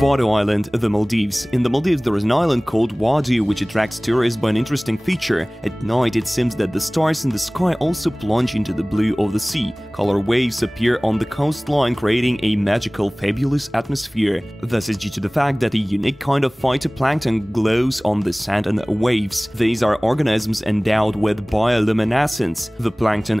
Vaadhu Island, the Maldives. In the Maldives there is an island called Vaadhu which attracts tourists by an interesting feature. At night it seems that the stars in the sky also plunge into the blue of the sea. Color waves appear on the coastline creating a magical, fabulous atmosphere. This is due to the fact that a unique kind of phytoplankton glows on the sand and waves. These are organisms endowed with bioluminescence. The plankton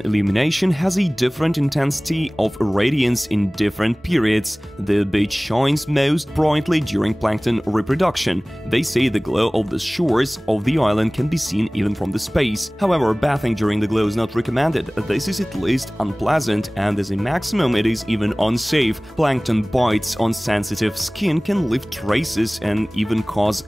illumination has a different intensity of radiance in different periods. The beach shines most bright brightly during plankton reproduction. They say the glow of the shores of the island can be seen even from the space. However, bathing during the glow is not recommended. This is at least unpleasant and as a maximum it is even unsafe. Plankton bites on sensitive skin can leave traces and even cause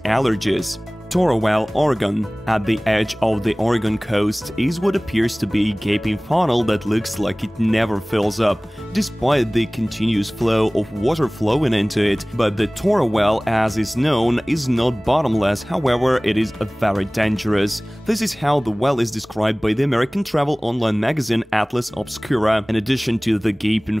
allergies. Torah Well, Oregon. At the edge of the Oregon coast is what appears to be a gaping funnel that looks like it never fills up, despite the continuous flow of water flowing into it. But the Torah Well, as is known, is not bottomless, however, it is very dangerous. This is how the well is described by the American travel online magazine Atlas Obscura. In addition to the gaping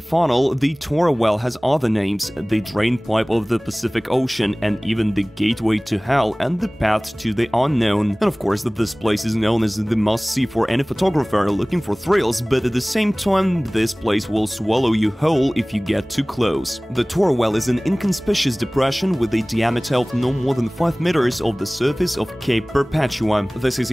funnel, the Torah Well has other names, the drain pipe of the Pacific Ocean, and even the gateway to hell and the path to the unknown. And of course this place is known as the must-see for any photographer looking for thrills, but at the same time this place will swallow you whole if you get too close. The Torah Well is an inconspicuous depression with a diameter of no more than 5 meters of the surface of Cape Perpetua. This is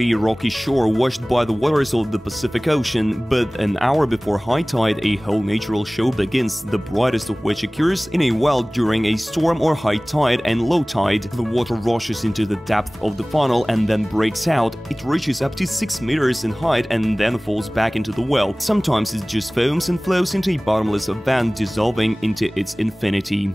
a rocky shore washed by the waters of the Pacific Ocean, but an hour before high tide a whole natural show begins, the brightest of which occurs in a well during a storm or high tide and low tide. The water rushes into the depth of the funnel and then breaks out, it reaches up to 6 meters in height and then falls back into the well. Sometimes it just foams and flows into a bottomless vent dissolving into its infinity.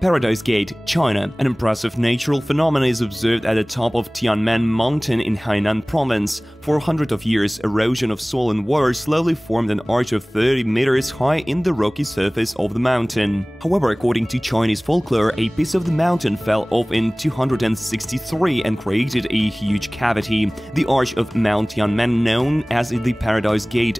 Paradise Gate, China. An impressive natural phenomenon is observed at the top of Tianmen Mountain in Hainan province. For hundreds of years, erosion of soil and water slowly formed an arch of 30 meters high in the rocky surface of the mountain. However, according to Chinese folklore, a piece of the mountain fell off in 263 and created a huge cavity. The arch of Mount Tianmen, known as the Paradise Gate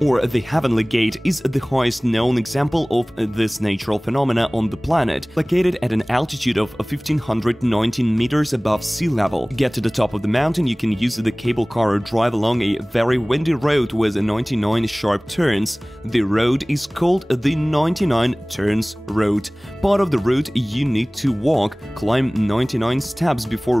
or the Heavenly Gate, is the highest known example of this natural phenomena on the planet, located at an altitude of 1519 meters above sea level. Get to the top of the mountain, you can use the cable car or drive along a very windy road with 99 sharp turns. The road is called the 99 Turns Road. Part of the route you need to walk, climb 99 steps before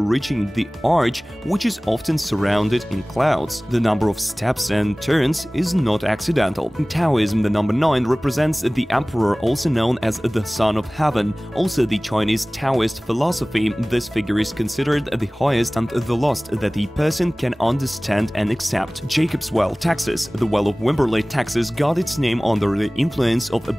reaching the arch, which is often surrounded in clouds. The number of steps and turns is not accidental. In Taoism, the number 9 represents the emperor, also known as the son of heaven. Also, the the Chinese Taoist philosophy, this figure is considered the highest and the last that a person can understand and accept. Jacob's Well, Texas. The Well of Wimberley, Texas got its name under the influence of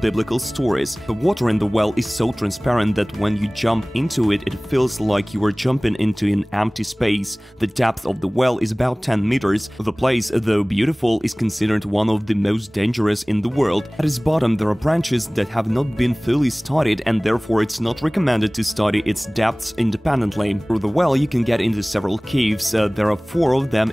biblical stories. The water in the well is so transparent that when you jump into it, it feels like you are jumping into an empty space. The depth of the well is about 10 meters. The place, though beautiful, is considered one of the most dangerous in the world. At its bottom, there are branches that have not been fully studied and therefore it's not recommended to study its depths independently. Through the well, you can get into several caves, uh, there are four of them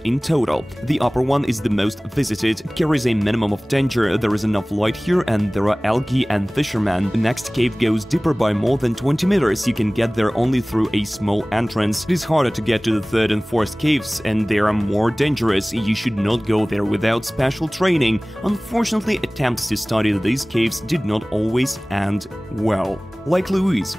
in total. The upper one is the most visited, carries a minimum of danger, there is enough light here and there are algae and fishermen. The next cave goes deeper by more than 20 meters, you can get there only through a small entrance. It is harder to get to the third and fourth caves and they are more dangerous, you should not go there without special training. Unfortunately, attempts to study these caves did not always end well. Lake Louise,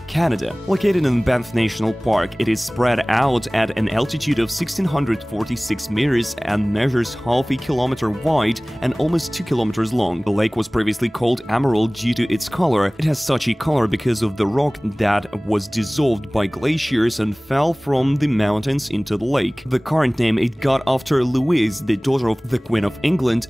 Canada. Located in Banff National Park, it is spread out at an altitude of 1646 meters and measures half a kilometer wide and almost 2 kilometers long. The lake was previously called Emerald due to its color. It has such a color because of the rock that was dissolved by glaciers and fell from the mountains into the lake. The current name it got after Louise, the daughter of the Queen of England,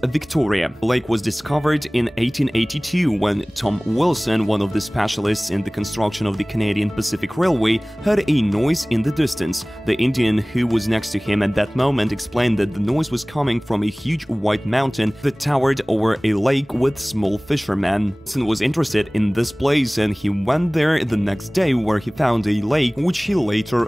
Victoria. The lake was discovered in 1882 when Tom Wilson, one of the specialists in the construction of the Canadian Pacific Railway, heard a noise in the distance. The Indian who was next to him at that moment explained that the noise was coming from a huge white mountain that towered over a lake with small fishermen. Wilson was interested in this place and he went there the next day where he found a lake which he later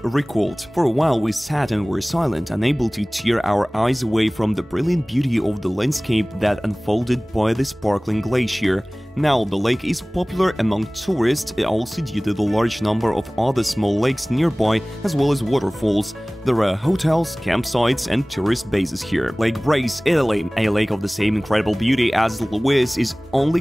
recalled. For a while we sat and were silent, unable to tear our eyes away from the brilliant beauty of the landscape that unfolded by the sparkling glacier. Now, the lake is popular among tourists also due to the large number of other small lakes nearby as well as waterfalls. There are hotels, campsites and tourist bases here. Lake Brace, Italy, a lake of the same incredible beauty as Louise is only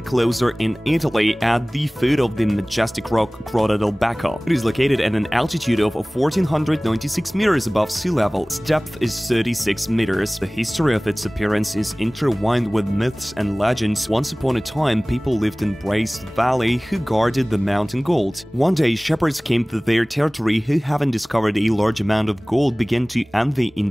closer in Italy at the foot of the majestic rock Grotta del Becco. It is located at an altitude of 1496 meters above sea level. Its depth is 36 meters. The history of its appearance is intertwined with myths and legends. Once upon a time, people lived in Brace Valley who guarded the mountain gold. One day, shepherds came to their territory who having discovered a large amount of gold began to envy and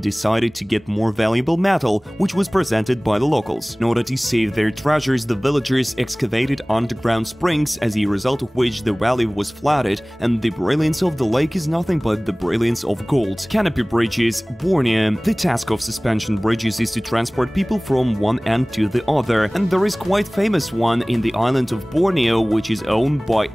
decided to get more valuable metal, which was presented by the locals. In order to save their treasures, the villagers excavated underground springs, as a result of which the valley was flooded, and the brilliance of the lake is nothing but the brilliance of gold. Canopy bridges, Borneo. The task of suspension bridges is to transport people from one end to the other, and there is quite famous one in the island of Borneo, which is owned by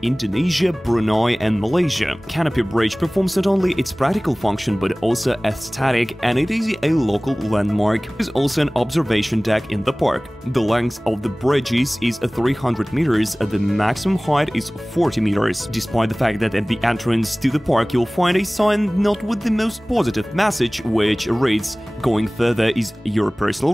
Indonesia, Brunei, and Malaysia. Canopy bridge performs not only its practical function but also aesthetic and it is a local landmark. There is also an observation deck in the park. The length of the bridges is 300 meters, and the maximum height is 40 meters. Despite the fact that at the entrance to the park you'll find a sign not with the most positive message, which reads, going further is your personal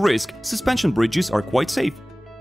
risk. Suspension bridges are quite safe.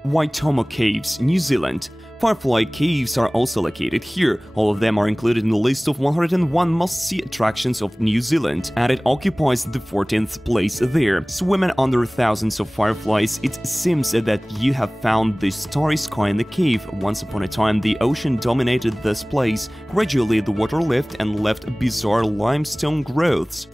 Waitomo Caves, New Zealand Firefly Caves are also located here, all of them are included in the list of 101 must-see attractions of New Zealand, and it occupies the 14th place there. Swimming under thousands of fireflies, it seems that you have found the starry sky in the cave. Once upon a time, the ocean dominated this place. Gradually, the water left and left bizarre limestone growths.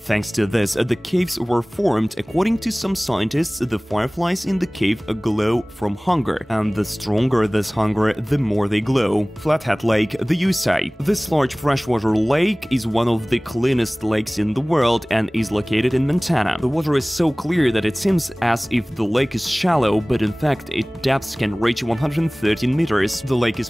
Thanks to this, the caves were formed. According to some scientists, the fireflies in the cave glow from hunger, and the stronger this hunger, the the more they glow. Flathead Lake, the USA. This large freshwater lake is one of the cleanest lakes in the world and is located in Montana. The water is so clear that it seems as if the lake is shallow, but in fact its depths can reach 113 meters. The lake is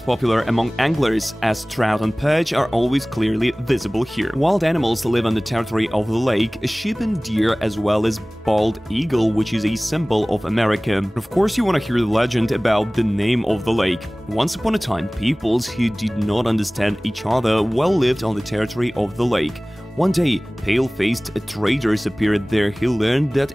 popular among anglers, as trout and perch are always clearly visible here. Wild animals live on the territory of the lake, sheep and deer as well as bald eagle, which is a symbol of America. Of course you want to hear the legend about the name of the lake. Once upon a time, peoples who did not understand each other well lived on the territory of the lake. One day, pale-faced traders appeared there He learned that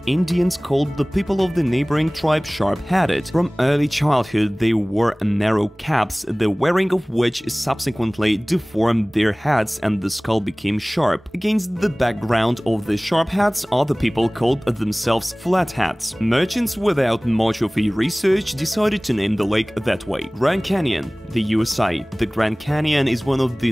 Indians called the people of the neighboring tribe sharp-headed. From early childhood, they wore narrow caps, the wearing of which subsequently deformed their heads and the skull became sharp. Against the background of the sharp hats, other people called themselves flat hats. Merchants without much of a research decided to name the lake that way. Grand Canyon, the USA. The Grand Canyon is one of the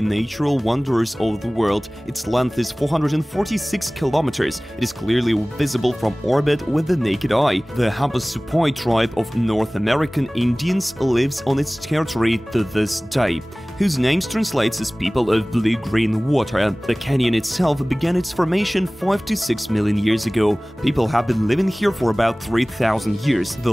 natural wonders of the world. Its length is 446 kilometers. It is clearly visible from orbit with the naked eye. The Havasupai tribe of North American Indians lives on its territory to this day, whose name translates as people of blue-green water. The canyon itself began its formation 5 to 6 million years ago. People have been living here for about 3000 years. The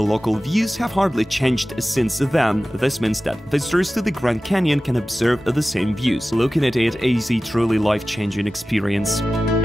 local views have hardly changed since then. This means that visitors to the Grand Canyon can observe the same views. Looking at it is a truly life-changing experience experience.